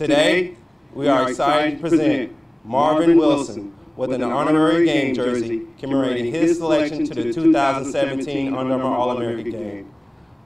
Today, we are excited to present Marvin Wilson with an honorary game jersey commemorating his selection to the 2017 Under Armour All-American Game.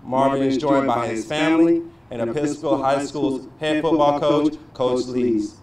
Marvin is joined by his family and Episcopal High School's head football coach, Coach Lees.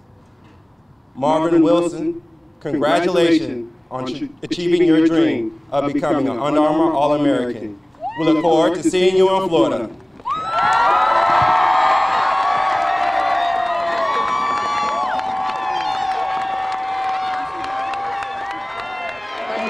Marvin Wilson, congratulations on achieving your dream of becoming an Under Armour All-American. We look forward to seeing you in Florida.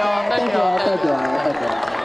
Y'all, thank y'all, thank y'all, thank y'all.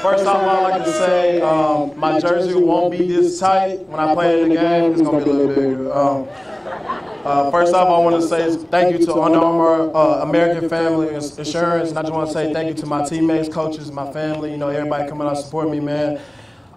First off, I'd like to say um, my jersey won't be this tight when I play in the game. It's gonna be a little bigger. Um, uh, first off, I want to say thank you to Under Armour uh, American Family Insurance, and I just want to say thank you to my teammates, coaches, my family. You know, everybody coming out to support me, man.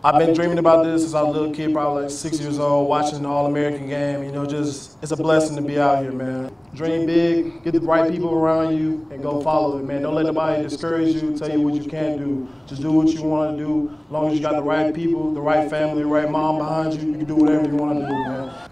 I've been dreaming about this since I was a little kid, probably like six years old, watching the All-American game. You know, just it's a blessing to be out here, man. Dream big, get the right people around you, and go follow it, man. Don't let nobody discourage you, tell you what you can't do. Just do what you want to do. As long as you got the right people, the right family, the right mom behind you, you can do whatever you want to do, man.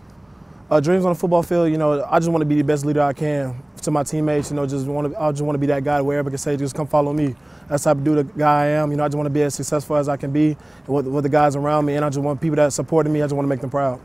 Uh, dreams on the football field, you know, I just want to be the best leader I can to my teammates. You know, just want to, I just want to be that guy wherever I can say, just come follow me. That's type of dude, the guy I am. You know, I just want to be as successful as I can be with, with the guys around me, and I just want people that supported me. I just want to make them proud.